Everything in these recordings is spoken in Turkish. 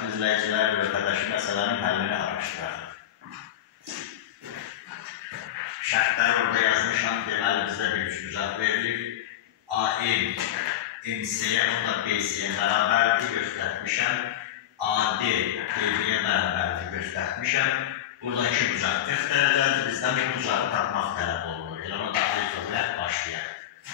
Hörmətli izləyicilər vətəndaş məsələnin həllini araşdıraq. Şərtləri orada yazmışam, deməli bizdə bir düzət verilir. AM, MC-yə, o da BC-yə bərabərdir, göstərmişəm. AD, DB-yə bərabərdir, göstərmişəm. Burada iki bucaq 40 dərəcədir, bizdən bu bucağı tapmaq tələb olunur. Elə ona da alfa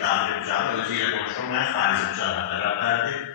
daha bir bucağı özüyle konuşulmayan harici bucağına beraberdir.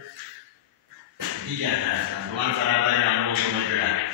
Diğer taraftan bunlar beraber yanlı olduğuna göre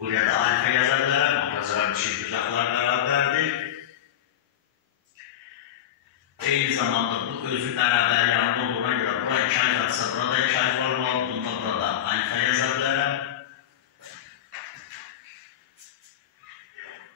buraya da alfa yazabilirim. Ortasına dişi bucaklar beraberdir. Aynı zamanda bu özü beraber yanlı olduğuna göre buraya iki alfası, burada iki alfa olmalı, bunda burada alfa yazabilirim.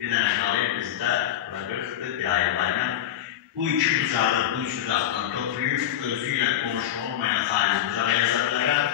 Bir dənə qalıb bizdə bura 40-dır, bir ayırmayla. Bu iki bucağı bu üç bucaqdan toplayıb özü ilə qonşu olmayan xarici bucağa yaza bilərəm.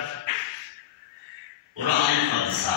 Bura alfadırsa,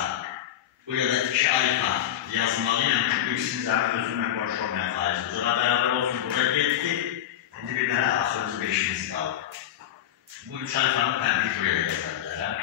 buraya da iki alfa yazmalıyam ki, bu ikisinin zərfi özünlə qonşu olmayan xarici bucağa bərabər olsun. Burada getdi. İndi bir dənə axırıncı beşimiz qaldı. Bu üç alfanı tənqid buraya yaza bilərəm.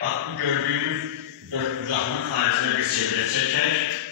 Bax, bu gördüyünüz dört bucağının xaricinə bir çevrə çəkək.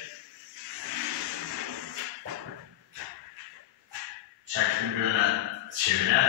Belə çevrə.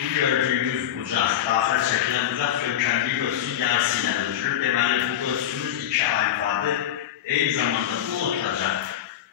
Bu gördüyünüz bucaq, daxil çəkilən bucaq kökənliyi qövsün yarısı ilə ölçülür. Deməli, bu qövsümüz iki alfadır. Eyni zamanda bu oturacaq.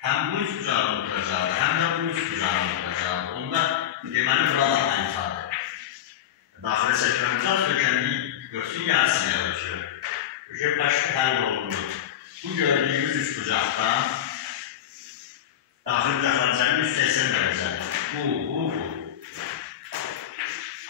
Həm bu üç bucağın oturacaqdır, həm də bu üç bucağın oturacaqdır. Onda deməli, burada alfadır. Daxil çəkilən bucaq kökənliyi qövsün yarısı ilə ölçülür. Hücre başlı həll olundu. Bu gördüyünüz üç bucaqda bucaqların cəmi 180 dərəcədir. Bu, bu, bu.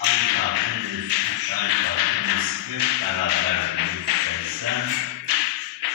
Alfa, 103 alfa, 140 bərabər 180.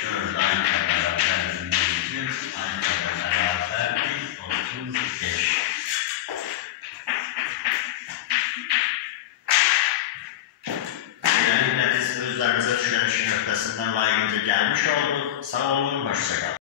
4 alfa bərabər 140, alfa da bərabər 35. Beləliklə biz özlərimizə düşən işin öhdəsindən layiqincə gəlmiş olduq. Sağ olun, hoşça kalın.